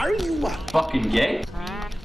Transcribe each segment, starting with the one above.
Are you uh, Fucking gay?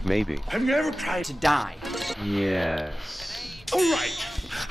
Maybe. Have you ever tried To die. Yes. All right.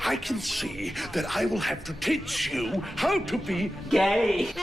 I can see that I will have to teach you how to be Gay.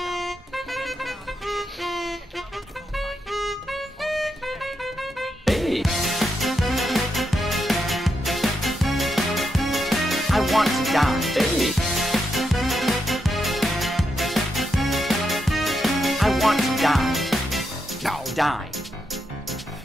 Die.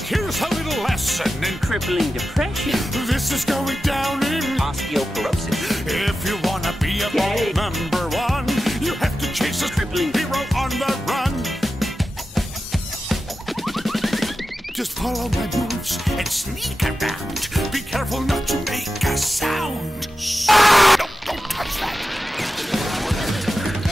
Here's a little lesson in crippling depression, this is going down in. osteoporosis, If you wanna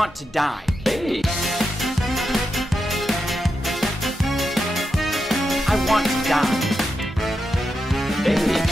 want to die. Hey. I want to die. Hey.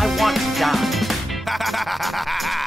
I want to die.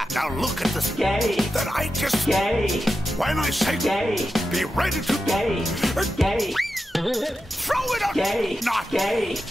Now look at this Gay. that I just. Gay. When I say Gay. be ready to Gay. Gay. throw it up. Gay. Not Gay.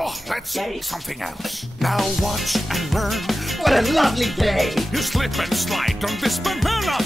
Oh, that's Gay. something else. Now watch and learn. What a lovely day. You slip and slide on this banana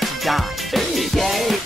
want to die. Hey. Gay.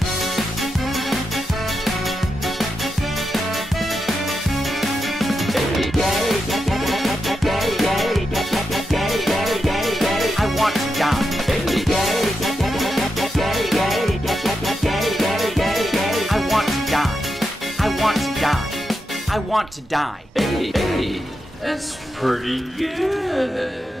I want to die. Hey. Hey. That's pretty good.